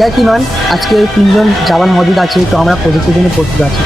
দেখ ইমান আজকে এই তিনজন জাবান মজুদ আছে তো আমরা প্রযুক্তির জন্য প্রস্তুত আছি।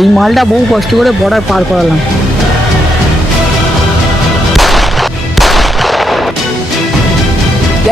এই মালটা বহু কষ্ট করে বর্ডার পার করালাম।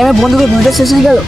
আমার বন্ধুকে ভোটে শেষ হয়ে গেল?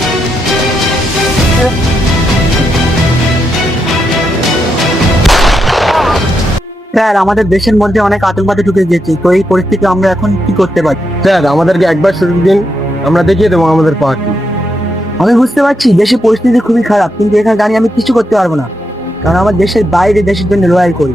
স্যার আমাদের দেশের মধ্যে অনেক আতঙ্কবাদী ঢুকে গিয়েছে তো এই পরিস্থিতি আমরা এখন কি করতে পারি? স্যার আমাদেরকে একবার সুযোগ দিন। আমরা দেখিয়ে দেবো আমাদের পার্টি আমি বুঝতে পারছি, দেশের পরিস্থিতি খুবই খারাপ, কিন্তু এখানে দাঁড়িয়ে আমি কিছু করতে পারব না। কারণ আমার দেশের বাইরে দেশের জন্য লড়াই করি।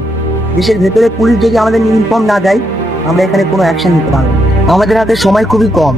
দেশের ভেতরে পুলিশ যদি আমাদের ইউনিফর্ম না দেয়, আমরা এখানে কোনো অ্যাকশন নিতে পারব আমাদের হাতে সময় খুবই কম।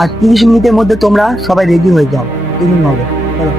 আর তিরিশ মিনিটের মধ্যে তোমরা সবাই রেডি হয়ে যাও। তিন হবে চলো।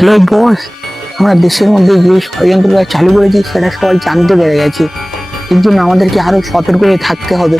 হ্যালো বস, আমরা দেশের মধ্যে যে ষড়যন্ত্রটা চালু করেছি, সেটা সবাই জানতে পেরে গেছে। এর জন্য আমাদেরকে আরও সতর্ক হয়ে থাকতে হবে।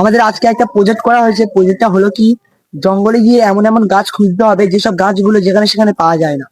আমাদের আজকে একটা প্রজেক্ট করা হয়েছে। প্রজেক্টটা হলো কি জঙ্গলে গিয়ে এমন এমন গাছ খুঁজতে হবে যেসব গাছগুলো যেখানে সেখানে পাওয়া যায় না।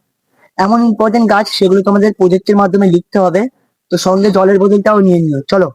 এমন ইম্পর্টেন্ট গাছ সেগুলো তোমাদের প্রজেক্টের মাধ্যমে লিখতে হবে। তো সঙ্গে জলের বোতলটাও নিয়ে নিও। চলো।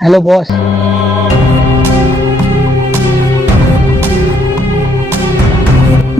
হ্যালো বস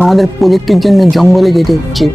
আমাদের প্রজেক্টের জন্য জঙ্গলে যেতে হচ্ছে।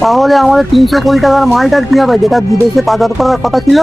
তাহলে আমাদের তিনশো কোটি টাকার মালটার কি হবে? যেটা বিদেশে পাচার করার কথা ছিল?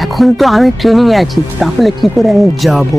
এখন তো আমি ট্রেনিং এ আছি, তাহলে কি করে আমি যাব?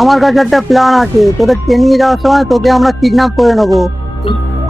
আমার কাছে একটা প্ল্যান আছে, তোদের ট্রেনিং এ যাওয়ার সময় তোকে আমরা কিডন্যাপ করে নেব।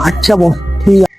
আচ্ছা বস ঠিক আছে।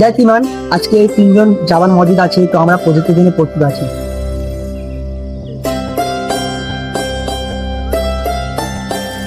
দেখ ইমান আজকে এই তিনজন জাবান মজুদ আছে, তো আমরা প্রজেক্টের প্রস্তুত আছি।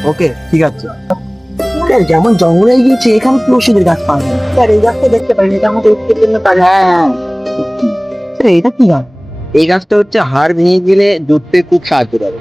ওকে ঠিক আছে। স্যার যেমন জঙ্গলে গিয়েছে এখানে কি ওষুধের গাছ পাওয়া যায়। স্যার এই গাছটা দেখতে পারেন এটা আমাদের ওষুধের জন্য কাজে হ্যাঁ স্যার এটা কি গাছ? এই গাছটা হচ্ছে হাড় ভেঙে গেলে জুটতে খুব সাহায্য করে।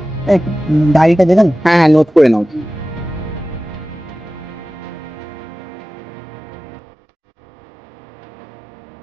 ডায়েরিটা দেবেন হ্যাঁ হ্যাঁ নোট করে নাও।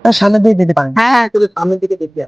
তার সামনে দিয়ে দিতে পারেন। হ্যাঁ হ্যাঁ তোদের সামনের দিকে দেখতে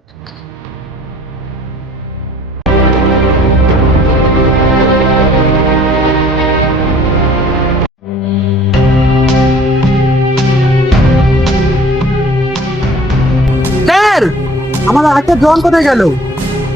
জন কোথায় গেল?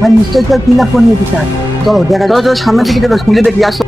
আমি নিশ্চয়ই ফিল আপ করে নিয়েছি স্যার। চলো দেখা চলো চলো সামনের দিকে চলো খুঁজে দেখি আসো।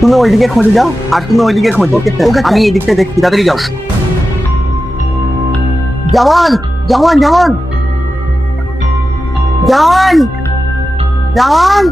তুমি ওইদিকে খোঁজে যাও। আর তুমি ওইদিকে খোঁজো. আমি এই দিকটা দেখছি তাড়াতাড়ি যাও। জওয়ান জওয়ান জওয়ান। জওয়ান জওয়ান।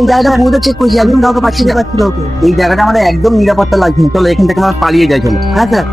এই জায়গাটা পুরো চেক করেছি একদম কাউকে পাচ্ছি না পাচ্ছিল ওকে। এই জায়গাটা আমাদের একদম নিরাপত্তা লাগছে না। চলো এখান থেকে আমরা পালিয়ে যাই চলো। হ্যাঁ স্যার।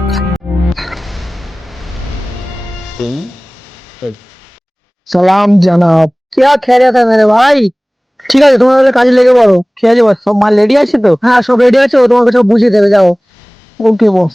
সালাম জানাব। কে খেয়ে আছে মেরে ভাই? ঠিক আছে তোমার কাছে কাজে লেগে পড়ো। খেয়ে যাব সব মাল রেডি আছে তো? হ্যাঁ সব রেডি আছে ও তোমাকে সব বুঝিয়ে দেবে যাও। ওকে বস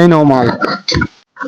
এই নাও মাল।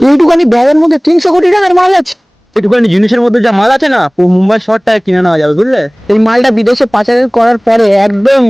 এইটুকানি ব্যাগের মধ্যে তিনশো কোটি টাকার মাল আছে। একটুখানি জিনিসের মধ্যে যা মাল আছে না পুরো মুম্বাই শহরটা কিনে নেওয়া যাবে বুঝলে? এই মালটা বিদেশে পাচার করার পরে একদম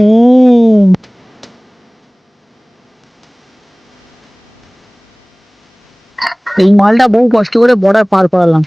এই মালটা বহু কষ্ট করে বর্ডার পার করালাম।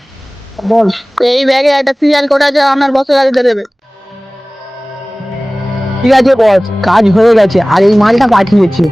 বল এই ব্যাগে একটা সিরিয়াল কোড আছে আপনার বসের গাড়িতে দেবে। ঠিক আছে বস কাজ হয়ে গেছে আর এই মালটা পাঠিয়েছে।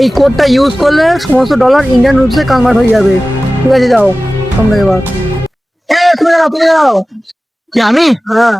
এই কোডটা ইউজ করলে সমস্ত ডলার ইন্ডিয়ান রুপিসে কনভার্ট হয়ে যাবে। ঠিক আছে যাও তোমরা এবার। এ তুমি যাও তুমি যাও কি আমি? হ্যাঁ।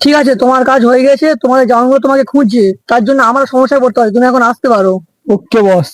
ঠিক আছে তোমার কাজ হয়ে গেছে তোমাদের জামাগুলো তোমাকে খুঁজছে তার জন্য আমার সমস্যায় পড়তে হয় তুমি এখন আসতে পারো। ওকে বস।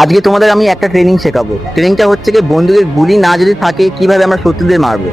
আজকে তোমাদের আমি একটা ট্রেনিং শেখাবো। ট্রেনিংটা হচ্ছে কি বন্দুকের গুলি না যদি থাকে কীভাবে আমরা শত্রুদের মারবো?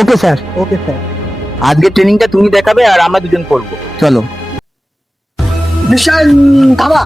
Okay sir. Okay sir. আজকে ট্রেনিংটা তুমি দেখাবে আর আমরা দুজন করব। চলো। মিশন ধাবা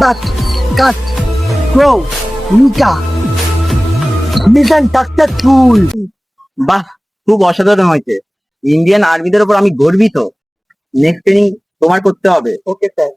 বাট কাট প্রো নিকা মিশন সাকসেসফুল বাহ খুব অসাধারণ হয়েছে। ইন্ডিয়ান আর্মিদের উপর আমি গর্বিত। নেক্সট ট্রেনিং তোমার করতে হবে। Okay sir.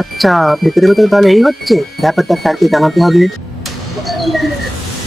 আচ্ছা ভেতরে ভেতরে তাহলে এই হচ্ছে? ব্যাপারটা স্যারকে জানাতে হবে।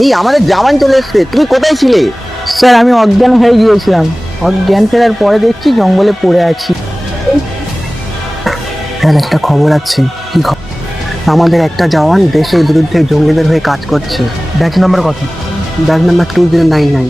এই আমাদের জামান চলে এসছে। তুমি কোথায় ছিলে? স্যার আমি অজ্ঞান হয়ে গিয়েছিলাম। অজ্ঞান ফেরার পরে দেখছি জঙ্গলে পড়ে আছি। স্যার একটা খবর আছে। কি খবর? আমাদের একটা জওয়ান দেশের বিরুদ্ধে জঙ্গিদের হয়ে কাজ করছে। ব্যাচ নাম্বার কত? Batch number two zero nine nine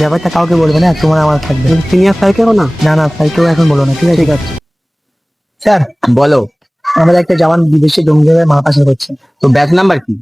ব্যাপারটা কাউকে বলবে না তোমার আমার থাকবে সিনিয়র স্যারকেও না? না না স্যারকেও এখন বলো না ঠিক আছে? ঠিক আছে। স্যার বলো। আমাদের একটা জওয়ান বিদেশে জঙ্গিদের হয়ে মাথা পাশে করছে। তো ব্যাচ নাম্বার কি?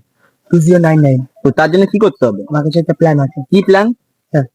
টু জিরো নাইন নাইন তো তার জন্য কি করতে হবে? আমার কাছে একটা প্ল্যান আছে। কি প্ল্যান হ্যাঁ।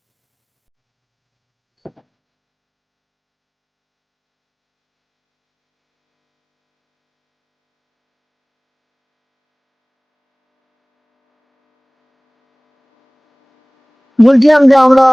বলছিলাম যে আমরা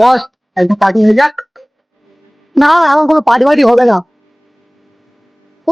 বস একটা পার্টি হয়ে যাক। না আমার কোনো পার্টি পার্টি হবে না। ও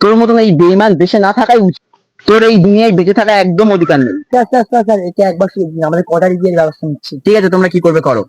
তোর মতন এই বেইমান দেশে না থাকাই উচিত। তোর এই দুনিয়ায় বেঁচে থাকা একদম অধিকার নেই। স্যার স্যার স্যার স্যার এটা একবার আমাদের কটারি দিয়ে ব্যবস্থা নিচ্ছি। ঠিক আছে তোমরা কি করবে করো।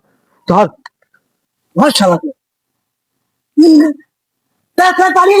ধর স্যার দাঁড়িয়ে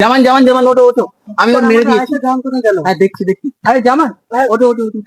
জামান জামান জামান ওটো ওটো আমি ওর মেরে দিয়েছি। গেল? হ্যাঁ দেখছি দেখছি। আরে জামান ওটো ওটো ওটো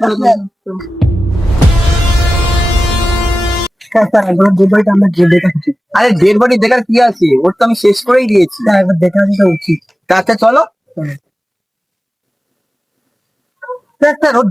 আরে ডেড বডি দেখার কি আছে? ওর তো আমি শেষ করেই দিয়েছি। একবার দেখা উচিত। আচ্ছা চলো।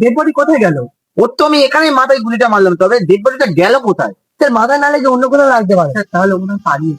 ডেড বডি কোথায় গেল? ওর তো আমি এখানে মাথায় গুলিটা মারলাম তবে ডেড বডিটা গেল কোথায়? স্যার মাথায় না লেগে অন্য কোথাও লাগতে পারে। স্যার তাহলে ওখানে পারি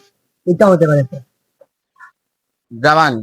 এটা হতে পারে স্যার জামান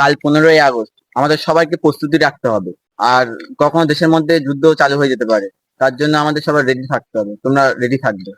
কাল পনেরোই আগস্ট। আমাদের সবাইকে প্রস্তুতি রাখতে হবে। আর কখনো দেশের মধ্যে যুদ্ধ চালু হয়ে যেতে পারে। তার জন্য আমাদের সবাই রেডি থাকতে হবে। তোমরা রেডি থাকবে।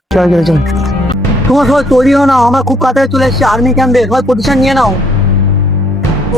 তোমার সবাই তৈরি হও না। আমরা খুব কাতারে চলে এসেছি আর্মি ক্যাম্পে সবাই প্রতিশোধ নিয়ে নাও।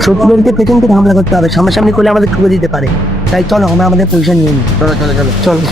শত্রুদেরকে পেছন থেকে হামলা করতে হবে। সামনাসামনি করলে আমাদের ঠুকে দিতে পারে। তাই চলো আমরা আমাদের পজিশন নিয়ে নিই। চলো চলো চলো। চলো।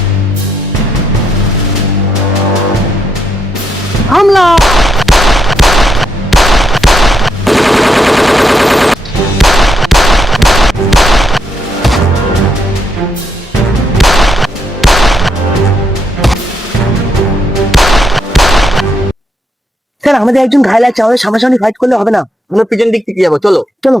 স্যার আমাদের একজন ঘায়ল আছে আমাদের সামনাসামনি ফাইট করলে হবে না। আমরা পিছন দিক থেকে যাব চলো। চলো।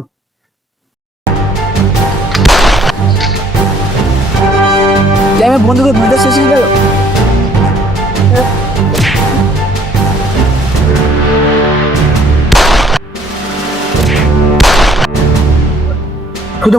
বন্ধুকে বুঝতে শেষ হয়ে গেল।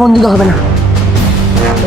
বন্ধুকে হবে না।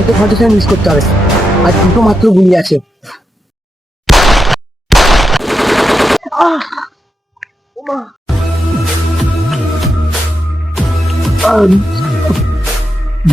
এতে ফর্টি সেভেন মিস করতে হবে। আর দুটো মাত্র গুলি আছে!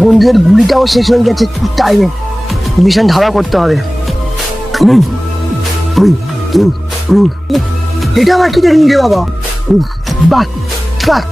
বন্ধুদের গুলিটাও শেষ হয়ে গেছে টাইমে মিশন ধাওয়া করতে হবে। এটা আমার কি দেখিনি রে বাবা? বাহ বাহ।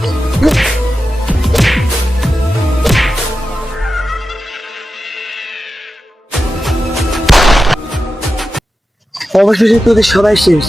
অবশেষে তোদের সবাই শেষ।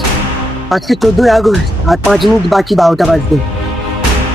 আজকে চোদ্দই আগস্ট আর পাঁচ মিনিট বাকি বারোটা বাজবে।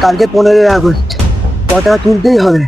কালকে পনেরোই আগস্ট। পতাকা তুলতেই হবে।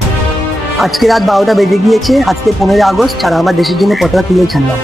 আজকে রাত বারোটা বেজে গিয়েছে, আজকে পনেরোই আগস্ট ছাড়া আমার দেশের জন্য পতাকা তুলেছেন ছাড়লাম।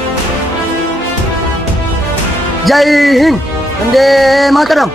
জয় হিন্দ। মাতারাম।